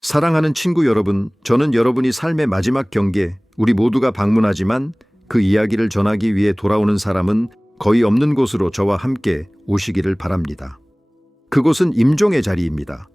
사랑하는 친구 여러분, 저는 여러분이 삶의 마지막 경계, 우리 모두가 방문하지만 그 이야기를 전하기 위해 돌아오는 사람은 거의 없는 곳으로 저와 함께 오시기를 바랍니다. 그곳은 임종의 자리입니다.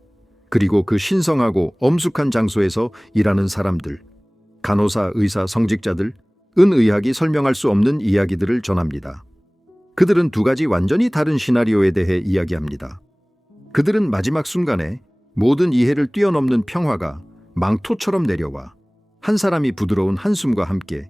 그리고 그 신성하고 엄숙한 장소에서 일하는 사람들, 간호사, 의사, 성직자들, 은의학이 설명할 수 없는 이야기들을 전합니다. 그들은 두 가지 완전히 다른 시나리오에 대해 이야기합니다. 그들은 마지막 순간에 모든 이해를 뛰어넘는 평화가 망토처럼 내려와 한 사람이 부드러운 한숨과 함께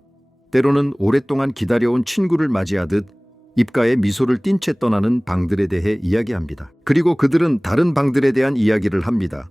때로는 오랫동안 기다려온 친구를 맞이하듯 입가에 미소를 띤 채 떠나는 방들에 대해 이야기합니다. 그리고 그들은 다른 방들에 대한 이야기를 합니다.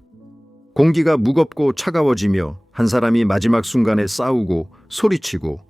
공기가 무겁고 차가워지며 한 사람이 마지막 순간에 싸우고 소리치고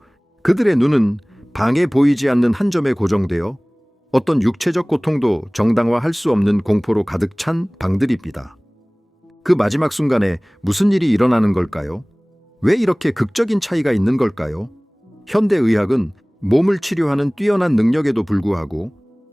그들의 눈은 방에 보이지 않는 한 점에 고정되어 어떤 육체적 고통도 정당화할 수 없는 공포로 가득 찬 방들입니다. 그 마지막 순간에 무슨 일이 일어나는 걸까요? 왜 이렇게 극적인 차이가 있는 걸까요? 현대의학은 몸을 치료하는 뛰어난 능력에도 불구하고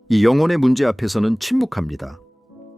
이 영혼의 문제 앞에서는 침묵합니다.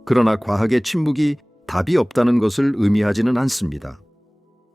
그러나 과학의 침묵이 답이 없다는 것을 의미하지는 않습니다.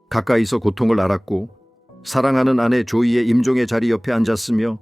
가까이서 고통을 알았고 사랑하는 아내 조이의 임종의 자리 옆에 앉았으며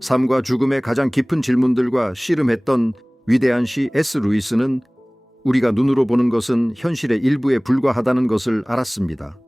삶과 죽음의 가장 깊은 질문들과 씨름했던 위대한 시 S. 루이스는 우리가 눈으로 보는 것은 현실의 일부에 불과하다는 것을 알았습니다.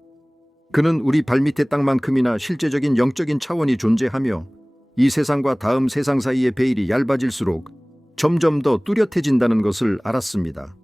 그는 우리 발밑의 땅만큼이나 실제적인 영적인 차원이 존재하며 이 세상과 다음 세상 사이의 베일이 얇아질수록 점점 더 뚜렷해진다는 것을 알았습니다.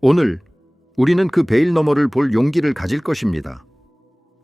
오늘 우리는 그 베일 너머를 볼 용기를 가질 것입니다.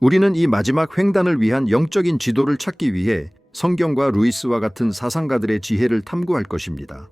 우리는 이 마지막 횡단을 위한 영적인 지도를 찾기 위해 성경과 루이스와 같은 사상가들의 지혜를 탐구할 것입니다.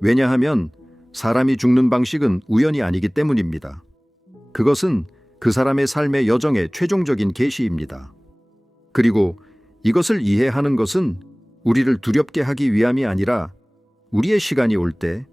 왜냐하면 사람이 죽는 방식은 우연이 아니기 때문입니다. 그것은 그 사람의 삶의 여정의 최종적인 계시입니다. 그리고 이것을 이해하는 것은 우리를 두렵게 하기 위함이 아니라 우리의 시간이 올 때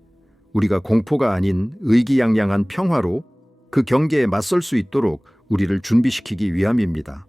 우리가 공포가 아닌 의기양양한 평화로 그 경계에 맞설 수 있도록 우리를 준비시키기 위함입니다.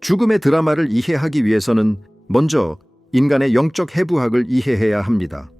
죽음의 드라마를 이해하기 위해서는 먼저 인간의 영적 해부학을 이해해야 합니다.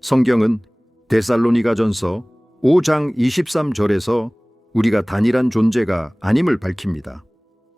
성경은 데살로니가전서 5장 23절에서 우리가 단일한 존재가 아님을 밝힙니다.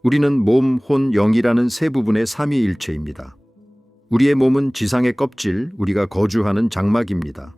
우리는 몸, 혼, 영이라는 세 부분의 삼위일체입니다. 우리의 몸은 지상의 껍질, 우리가 거주하는 장막입니다.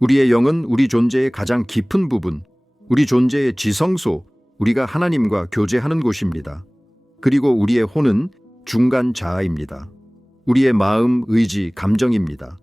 우리의 영은 우리 존재의 가장 깊은 부분, 우리 존재의 지성소, 우리가 하나님과 교제하는 곳입니다. 그리고 우리의 혼은 중간 자아입니다. 우리의 마음, 의지, 감정입니다.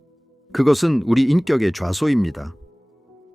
그것은 우리 인격의 좌소입니다.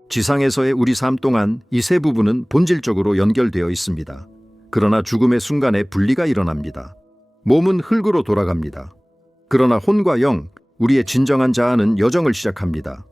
지상에서의 우리 삶 동안 이 세 부분은 본질적으로 연결되어 있습니다. 그러나 죽음의 순간에 분리가 일어납니다. 몸은 흙으로 돌아갑니다. 그러나 혼과 영, 우리의 진정한 자아는 여정을 시작합니다.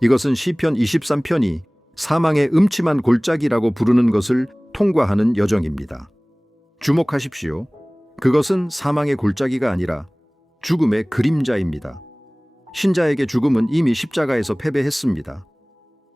이것은 시편 23편이 사망의 음침한 골짜기라고 부르는 것을 통과하는 여정입니다. 주목하십시오. 그것은 사망의 골짜기가 아니라 죽음의 그림자입니다. 신자에게 죽음은 이미 십자가에서 패배했습니다.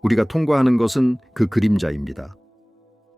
우리가 통과하는 것은 그 그림자입니다.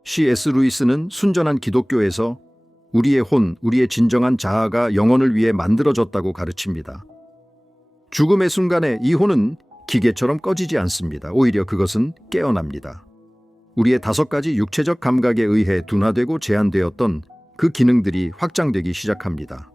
C.S. 루이스는 순전한 기독교에서 우리의 혼, 우리의 진정한 자아가 영혼을 위해 만들어졌다고 가르칩니다. 죽음의 순간에 이 혼은 기계처럼 꺼지지 않습니다. 오히려 그것은 깨어납니다. 우리의 다섯 가지 육체적 감각에 의해 둔화되고 제한되었던 그 기능들이 확장되기 시작합니다.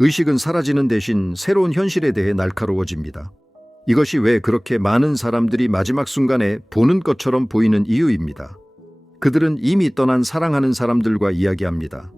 의식은 사라지는 대신 새로운 현실에 대해 날카로워집니다. 이것이 왜 그렇게 많은 사람들이 마지막 순간에 보는 것처럼 보이는 이유입니다. 그들은 이미 떠난 사랑하는 사람들과 이야기합니다.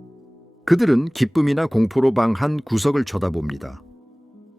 그들은 기쁨이나 공포로 방한 구석을 쳐다봅니다.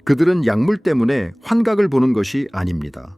그들은 약물 때문에 환각을 보는 것이 아닙니다.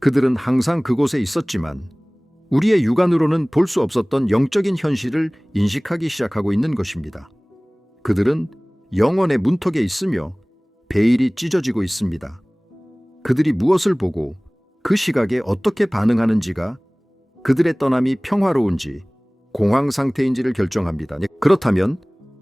그들은 항상 그곳에 있었지만 우리의 육안으로는 볼 수 없었던 영적인 현실을 인식하기 시작하고 있는 것입니다. 그들은 영원의 문턱에 있으며 베일이 찢어지고 있습니다. 그들이 무엇을 보고 그 시각에 어떻게 반응하는지가 그들의 떠남이 평화로운지 공황 상태인지를 결정합니다. 그렇다면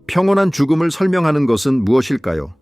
평온한 죽음을 설명하는 것은 무엇일까요?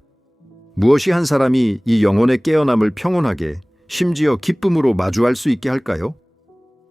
무엇이 한 사람이 이 영혼의 깨어남을 평온하게 심지어 기쁨으로 마주할 수 있게 할까요?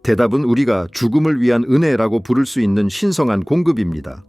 대답은 우리가 죽음을 위한 은혜라고 부를 수 있는 신성한 공급입니다.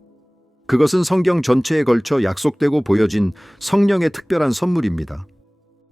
그것은 성경 전체에 걸쳐 약속되고 보여진 성령의 특별한 선물입니다.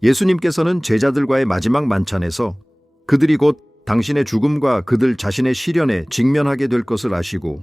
예수님께서는 제자들과의 마지막 만찬에서 그들이 곧 당신의 죽음과 그들 자신의 시련에 직면하게 될 것을 아시고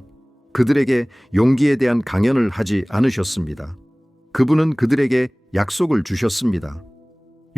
그들에게 용기에 대한 강연을 하지 않으셨습니다. 그분은 그들에게 약속을 주셨습니다.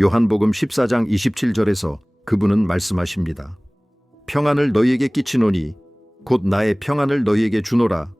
요한복음 14장 27절에서 그분은 말씀하십니다. 평안을 너희에게 끼치노니 곧 나의 평안을 너희에게 주노라.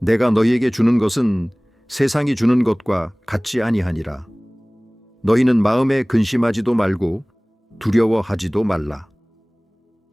내가 너희에게 주는 것은 세상이 주는 것과 같지 아니하니라. 너희는 마음에 근심하지도 말고 두려워하지도 말라.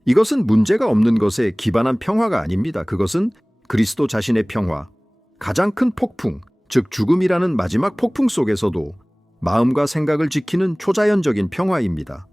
이것은 문제가 없는 것에 기반한 평화가 아닙니다. 그것은 그리스도 자신의 평화, 가장 큰 폭풍, 즉 죽음이라는 마지막 폭풍 속에서도 마음과 생각을 지키는 초자연적인 평화입니다.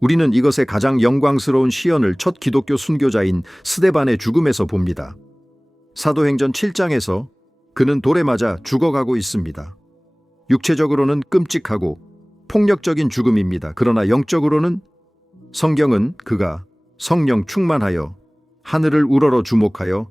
우리는 이것의 가장 영광스러운 시연을 첫 기독교 순교자인 스데반의 죽음에서 봅니다. 사도행전 7장에서 그는 돌에 맞아 죽어가고 있습니다. 육체적으로는 끔찍하고 폭력적인 죽음입니다. 그러나 영적으로는 성경은 그가 성령 충만하여 하늘을 우러러 주목하여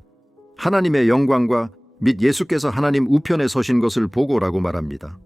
하나님의 영광과 및 예수께서 하나님 우편에 서신 것을 보고라고 말합니다.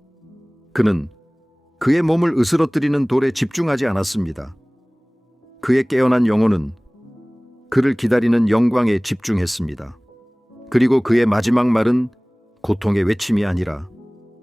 그는 그의 몸을 으스러뜨리는 돌에 집중하지 않았습니다. 그의 깨어난 영혼은 그를 기다리는 영광에 집중했습니다. 그리고 그의 마지막 말은 고통의 외침이 아니라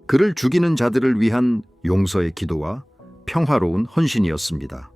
그를 죽이는 자들을 위한 용서의 기도와 평화로운 헌신이었습니다.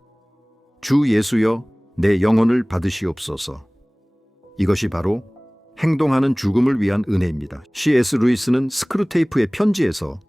주 예수여 내 영혼을 받으시옵소서. 이것이 바로 행동하는 죽음을 위한 은혜입니다. C.S. 루이스는 스크루테이프의 편지에서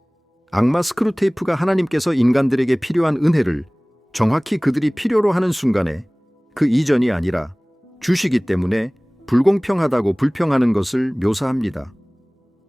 악마 스크루테이프가 하나님께서 인간들에게 필요한 은혜를 정확히 그들이 필요로 하는 순간에 그 이전이 아니라 주시기 때문에 불공평하다고 불평하는 것을 묘사합니다.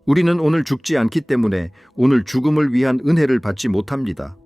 우리는 오늘 죽지 않기 때문에 오늘 죽음을 위한 은혜를 받지 못합니다.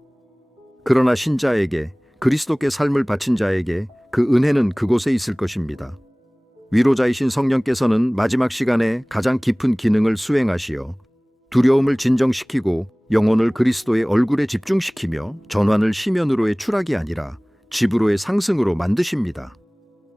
그러나 신자에게 그리스도께 삶을 바친 자에게 그 은혜는 그곳에 있을 것입니다. 위로자이신 성령께서는 마지막 시간에 가장 깊은 기능을 수행하시어 두려움을 진정시키고 영혼을 그리스도의 얼굴에 집중시키며 전환을 시면으로의 추락이 아니라 집으로의 상승으로 만드십니다.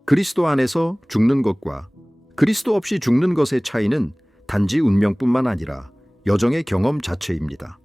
그리스도 안에서 죽는 것과 그리스도 없이 죽는 것의 차이는 단지 운명뿐만 아니라 여정의 경험 자체입니다.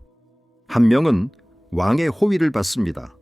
한 명은 왕의 호위를 받습니다.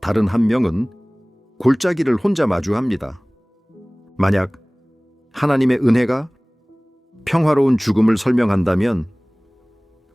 다른 한 명은 골짜기를 혼자 마주합니다. 만약 하나님의 은혜가 평화로운 죽음을 설명한다면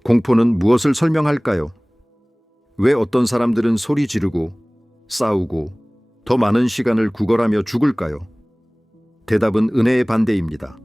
공포는 무엇을 설명할까요? 왜 어떤 사람들은 소리 지르고 싸우고 더 많은 시간을 구걸하며 죽을까요? 대답은 은혜의 반대입니다.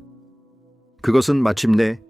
그것은 마침내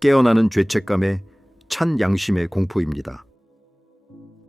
깨어나는 죄책감에 찬 양심의 공포입니다.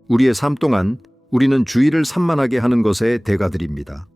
우리의 삶 동안 우리는 주의를 산만하게 하는 것에 대가들입니다.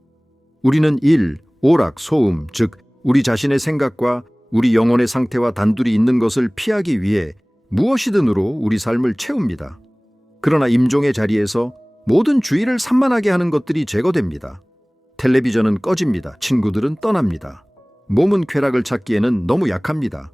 우리는 일, 오락, 소음, 즉 우리 자신의 생각과 우리 영혼의 상태와 단둘이 있는 것을 피하기 위해 무엇이든으로 우리 삶을 채웁니다. 그러나 임종의 자리에서 모든 주의를 산만하게 하는 것들이 제거됩니다. 텔레비전은 꺼집니다. 친구들은 떠납니다. 몸은 쾌락을 찾기에는 너무 약합니다.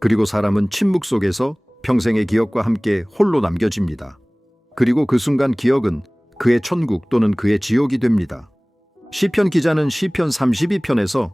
그리고 사람은 침묵 속에서 평생의 기억과 함께 홀로 남겨집니다. 그리고 그 순간 기억은 그의 천국 또는 그의 지옥이 됩니다. 시편 기자는 시편 32편에서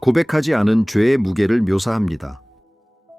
고백하지 않은 죄의 무게를 묘사합니다.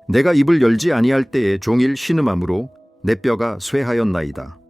내가 입을 열지 아니할 때에 종일 신음함으로 내 뼈가 쇠하였나이다.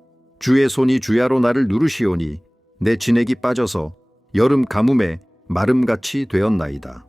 주의 손이 주야로 나를 누르시오니 내 진액이 빠져서 여름 가뭄에 마름같이 되었나이다.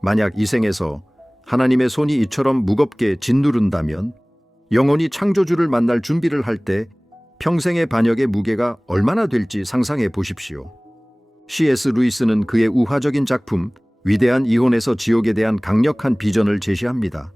만약 이 생에서 하나님의 손이 이처럼 무겁게 짓누른다면 영원히 창조주를 만날 준비를 할 때 평생의 반역의 무게가 얼마나 될지 상상해 보십시오. C.S. 루이스는 그의 우화적인 작품 위대한 이혼에서 지옥에 대한 강력한 비전을 제시합니다.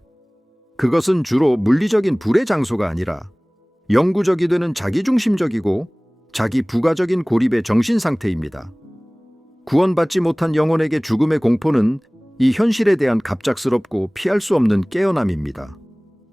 그것은 주로 물리적인 불의 장소가 아니라 영구적이 되는 자기중심적이고 자기 부가적인 고립의 정신 상태입니다. 구원받지 못한 영혼에게 죽음의 공포는 이 현실에 대한 갑작스럽고 피할 수 없는 깨어남입니다.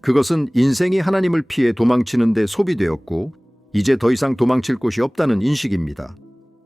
그것은 인생이 하나님을 피해 도망치는데 소비되었고 이제 더 이상 도망칠 곳이 없다는 인식입니다.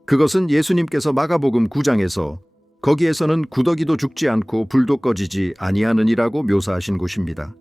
그것은 예수님께서 마가복음 9장에서 거기에서는 구더기도 죽지 않고 불도 꺼지지 아니하느니라고 묘사하신 곳입니다.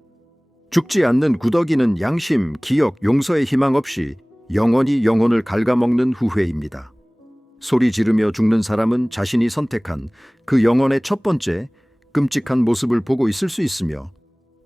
죽지 않는 구더기는 양심, 기억, 용서의 희망 없이 영원히 영혼을 갉아먹는 후회입니다. 소리 지르며 죽는 사람은 자신이 선택한 그 영혼의 첫 번째 끔찍한 모습을 보고 있을 수 있으며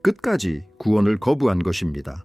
끝까지 구원을 거부한 것입니다.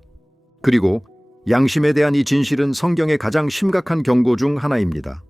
그리고 양심에 대한 이 진실은 성경의 가장 심각한 경고 중 하나입니다.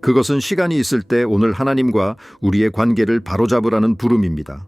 그것은 시간이 있을 때 오늘 하나님과 우리의 관계를 바로잡으라는 부름입니다.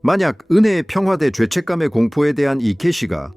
만약 은혜의 평화 대 죄책감의 공포에 대한 이 계시가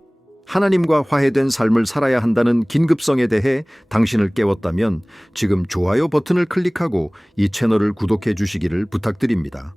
하나님과 화해된 삶을 살아야 한다는 긴급성에 대해 당신을 깨웠다면 지금 좋아요 버튼을 클릭하고 이 채널을 구독해 주시기를 부탁드립니다.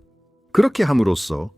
그렇게 함으로써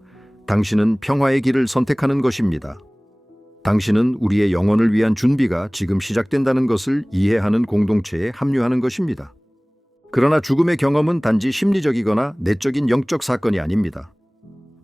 당신은 평화의 길을 선택하는 것입니다. 당신은 우리의 영혼을 위한 준비가 지금 시작된다는 것을 이해하는 공동체에 합류하는 것입니다. 그러나 죽음의 경험은 단지 심리적이거나 내적인 영적 사건이 아닙니다.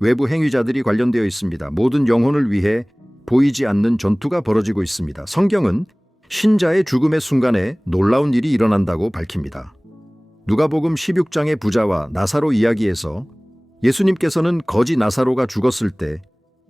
외부 행위자들이 관련되어 있습니다. 모든 영혼을 위해 보이지 않는 전투가 벌어지고 있습니다. 성경은 신자의 죽음의 순간에 놀라운 일이 일어난다고 밝힙니다. 누가복음 16장의 부자와 나사로 이야기에서 예수님께서는 거지 나사로가 죽었을 때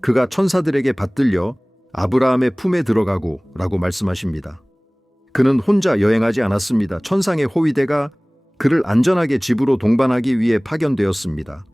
그가 천사들에게 받들려 아브라함의 품에 들어가고 라고 말씀하십니다. 그는 혼자 여행하지 않았습니다. 천상의 호위대가 그를 안전하게 집으로 동반하기 위해 파견되었습니다.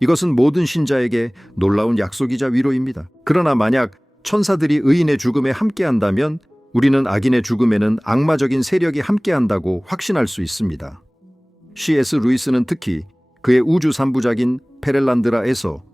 이것은 모든 신자에게 놀라운 약속이자 위로입니다. 그러나 만약 천사들이 의인의 죽음에 함께한다면 우리는 악인의 죽음에는 악마적인 세력이 함께한다고 확신할 수 있습니다. C.S. 루이스는 특히 그의 우주 삼부작인 페렐란드라에서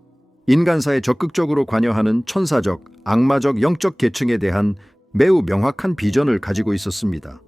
인간사에 적극적으로 관여하는 천사적, 악마적 영적 계층에 대한 매우 명확한 비전을 가지고 있었습니다.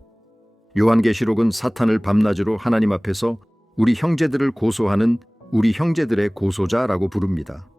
요한계시록은 사탄을 밤낮으로 하나님 앞에서 우리 형제들을 고소하는 우리 형제들의 고소자라고 부릅니다.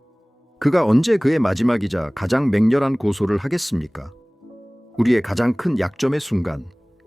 그가 언제 그의 마지막이자 가장 맹렬한 고소를 하겠습니까? 우리의 가장 큰 약점의 순간,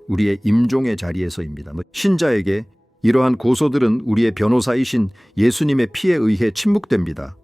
우리의 임종의 자리에서입니다. 신자에게 이러한 고소들은 우리의 변호사이신 예수님의 피에 의해 침묵됩니다.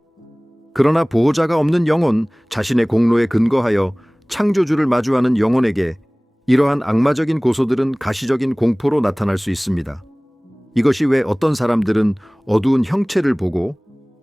그러나 보호자가 없는 영혼, 자신의 공로에 근거하여 창조주를 마주하는 영혼에게 이러한 악마적인 고소들은 가시적인 공포로 나타날 수 있습니다. 이것이 왜 어떤 사람들은 어두운 형체를 보고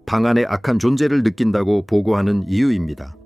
방 안의 악한 존재를 느낀다고 보고하는 이유입니다.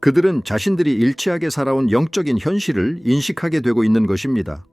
그들은 자신들이 일치하게 살아온 영적인 현실을 인식하게 되고 있는 것입니다.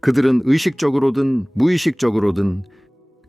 그들은 의식적으로든 무의식적으로든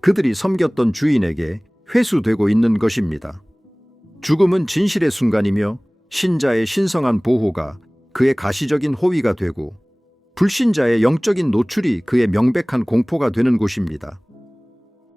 그들이 섬겼던 주인에게 회수되고 있는 것입니다. 죽음은 진실의 순간이며 신자의 신성한 보호가 그의 가시적인 호위가 되고 불신자의 영적인 노출이 그의 명백한 공포가 되는 곳입니다.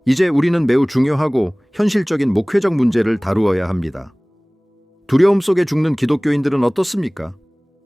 이제 우리는 매우 중요하고 현실적인 목회적 문제를 다루어야 합니다. 두려움 속에 죽는 기독교인들은 어떻습니까?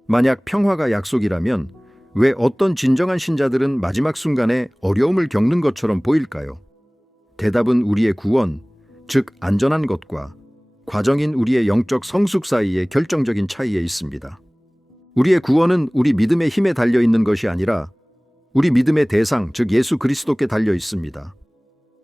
만약 평화가 약속이라면 왜 어떤 진정한 신자들은 마지막 순간에 어려움을 겪는 것처럼 보일까요? 대답은 우리의 구원, 즉 안전한 것과 과정인 우리의 영적 성숙 사이의 결정적인 차이에 있습니다. 우리의 구원은 우리 믿음의 힘에 달려 있는 것이 아니라 우리 믿음의 대상, 즉 예수 그리스도께 달려 있습니다.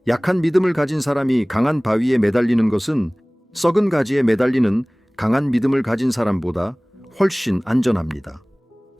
약한 믿음을 가진 사람이 강한 바위에 매달리는 것은 썩은 가지에 매달리는 강한 믿음을 가진 사람보다 훨씬 안전합니다.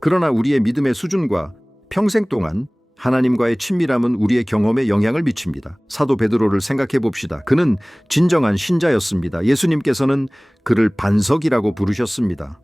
그러나 우리의 믿음의 수준과 평생 동안 하나님과의 친밀함은 우리의 경험에 영향을 미칩니다. 사도 베드로를 생각해 봅시다. 그는 진정한 신자였습니다. 예수님께서는 그를 반석이라고 부르셨습니다.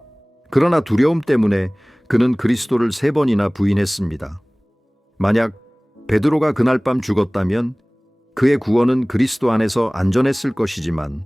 그러나 두려움 때문에 그는 그리스도를 세 번이나 부인했습니다. 만약 베드로가 그날 밤 죽었다면 그의 구원은 그리스도 안에서 안전했을 것이지만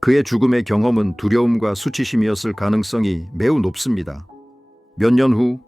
그의 죽음의 경험은 두려움과 수치심이었을 가능성이 매우 높습니다. 몇 년 후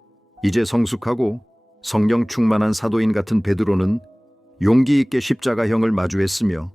이제 성숙하고 성령 충만한 사도인 같은 베드로는 용기 있게 십자가형을 마주했으며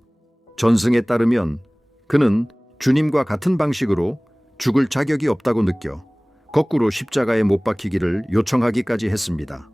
전승에 따르면 그는 주님과 같은 방식으로 죽을 자격이 없다고 느껴 거꾸로 십자가에 못 박히기를 요청하기까지 했습니다.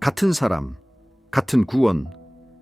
같은 사람, 같은 구원,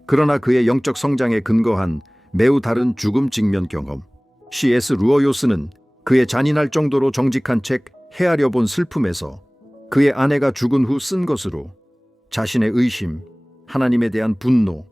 그러나 그의 영적 성장에 근거한 매우 다른 죽음 직면 경험. C.S. 루어요스는 그의 잔인할 정도로 정직한 책 헤아려 본 슬픔에서 그의 아내가 죽은 후 쓴 것으로 자신의 의심, 하나님에 대한 분노,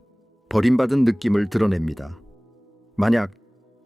버림받은 느낌을 드러냅니다. 만약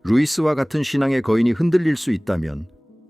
루이스와 같은 신앙의 거인이 흔들릴 수 있다면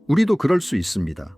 우리도 그럴 수 있습니다.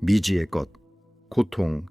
미지의 것, 고통,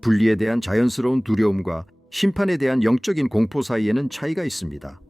분리에 대한 자연스러운 두려움과 심판에 대한 영적인 공포 사이에는 차이가 있습니다.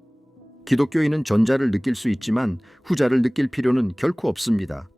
기독교인은 전자를 느낄 수 있지만 후자를 느낄 필요는 결코 없습니다.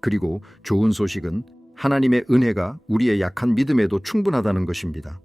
그리고 좋은 소식은 하나님의 은혜가 우리의 약한 믿음에도 충분하다는 것입니다.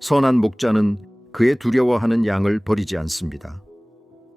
선한 목자는 그의 두려워하는 양을 버리지 않습니다.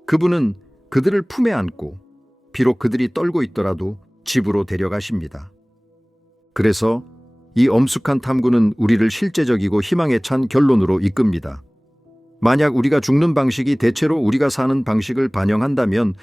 그분은 그들을 품에 안고 비록 그들이 떨고 있더라도 집으로 데려가십니다. 그래서 이 엄숙한 탐구는 우리를 실제적이고 희망에 찬 결론으로 이끕니다. 만약 우리가 죽는 방식이 대체로 우리가 사는 방식을 반영한다면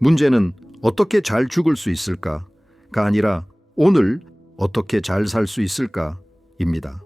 문제는 어떻게 잘 죽을 수 있을까가 아니라 오늘 어떻게 잘 살 수 있을까입니다.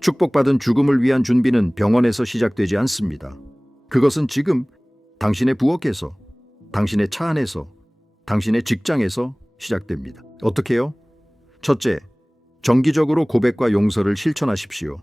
축복받은 죽음을 위한 준비는 병원에서 시작되지 않습니다. 그것은 지금 당신의 부엌에서, 당신의 차 안에서, 당신의 직장에서 시작됩니다. 어떻게요? 첫째, 정기적으로 고백과 용서를 실천하십시오.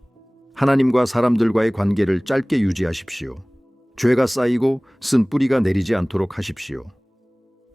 하나님과 사람들과의 관계를 짧게 유지하십시오. 죄가 쌓이고 쓴 뿌리가 내리지 않도록 하십시오.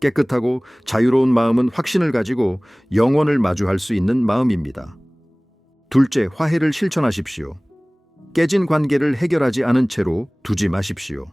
깨끗하고 자유로운 마음은 확신을 가지고 영원을 마주할 수 있는 마음입니다. 둘째, 화해를 실천하십시오. 깨진 관계를 해결하지 않은 채로 두지 마십시오.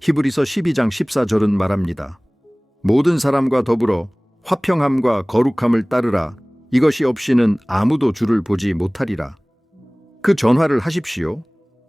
히브리서 12장 14절은 말합니다. 모든 사람과 더불어 화평함과 거룩함을 따르라. 이것이 없이는 아무도 주를 보지 못하리라. 그 전화를 하십시오.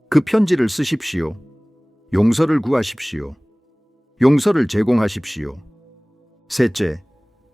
그 편지를 쓰십시오. 용서를 구하십시오. 용서를 제공하십시오. 셋째,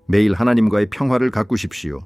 매일 하나님과의 평화를 가꾸십시오.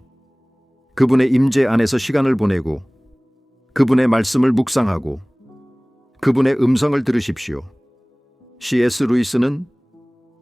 그분의 임재 안에서 시간을 보내고 그분의 말씀을 묵상하고 그분의 음성을 들으십시오. C.S. 루이스는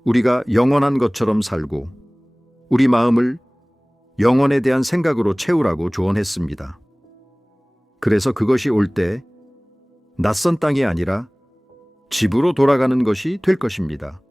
우리가 영원한 것처럼 살고 우리 마음을 영원에 대한 생각으로 채우라고 조언했습니다. 그래서 그것이 올 때 낯선 땅이 아니라 집으로 돌아가는 것이 될 것입니다.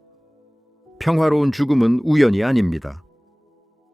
평화로운 죽음은 우연이 아닙니다.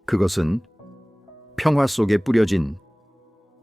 그것은 평화 속에 뿌려진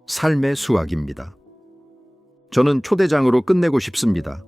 삶의 수확입니다. 저는 초대장으로 끝내고 싶습니다.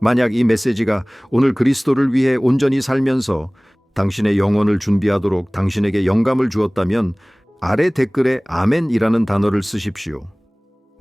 만약 이 메시지가 오늘 그리스도를 위해 온전히 살면서 당신의 영혼을 준비하도록 당신에게 영감을 주었다면 아래 댓글에 아멘이라는 단어를 쓰십시오.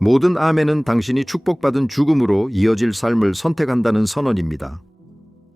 모든 아멘은 당신이 축복받은 죽음으로 이어질 삶을 선택한다는 선언입니다.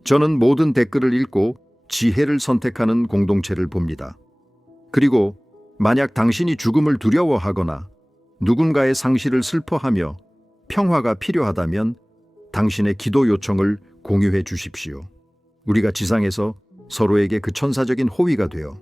저는 모든 댓글을 읽고 지혜를 선택하는 공동체를 봅니다. 그리고 만약 당신이 죽음을 두려워하거나 누군가의 상실을 슬퍼하며 평화가 필요하다면 당신의 기도 요청을 공유해 주십시오. 우리가 지상에서 서로에게 그 천사적인 호위가 되어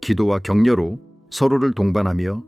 기도와 격려로 서로를 동반하며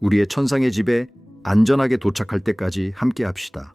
우리의 천상의 집에 안전하게 도착할 때까지 함께 합시다.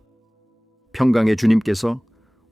평강의 주님께서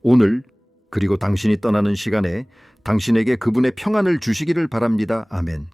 오늘 그리고 당신이 떠나는 시간에 당신에게 그분의 평안을 주시기를 바랍니다. 아멘.